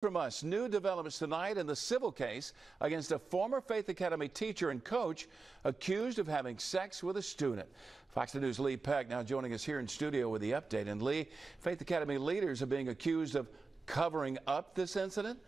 From us, new developments tonight in the civil case against a former Faith Academy teacher and coach accused of having sex with a student. Fox News' Lee Peck now joining us here in studio with the update. And Lee, Faith Academy leaders are being accused of covering up this incident?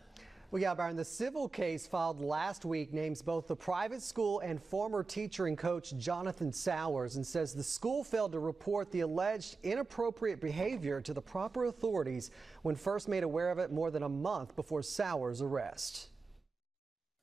Well, yeah, Byron, the civil case filed last week names both the private school and former teacher and coach Jonathan Sauers and says the school failed to report the alleged inappropriate behavior to the proper authorities when first made aware of it more than a month before Sauers' arrest.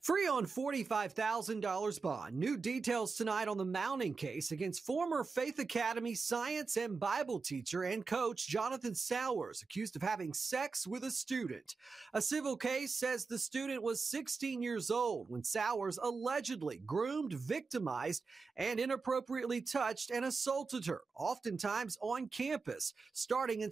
Free on $45,000 bond. New details tonight on the mounting case against former Faith Academy science and Bible teacher and coach Jonathan Sauers, accused of having sex with a student. A civil case says the student was 16 years old when Sauers allegedly groomed, victimized, and inappropriately touched and assaulted her, oftentimes on campus, starting in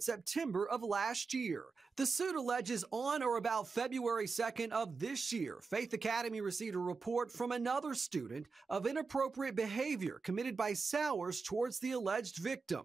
September of last year. The suit alleges on or about February 2nd of this year, Faith Academy received a report from another student of inappropriate behavior committed by Sauers towards the alleged victim.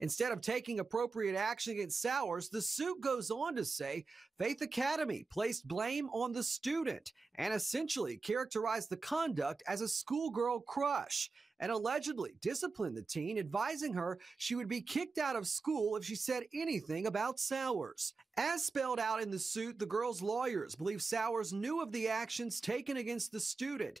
Instead of taking appropriate action against Sauers, the suit goes on to say Faith Academy placed blame on the student and essentially characterized the conduct as a schoolgirl crush and allegedly disciplined the teen, advising her she would be kicked out of school if she said anything about Sauers. As spelled out in the suit, the girl's lawyers believe Sauers knew of the actions taken against the student.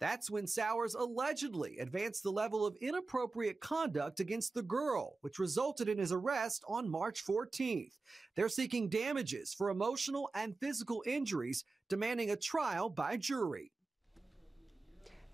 That's when Sauers allegedly advanced the level of inappropriate conduct against the girl, which resulted in his arrest on March 14th. They're seeking damages for emotional and physical injuries, demanding a trial by jury.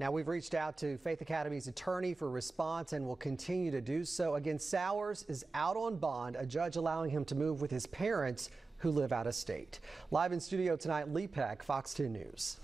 Now, we've reached out to Faith Academy's attorney for response and will continue to do so. Again, Sauers is out on bond, a judge allowing him to move with his parents who live out of state. Live in studio tonight, Lee Peck, Fox 10 News.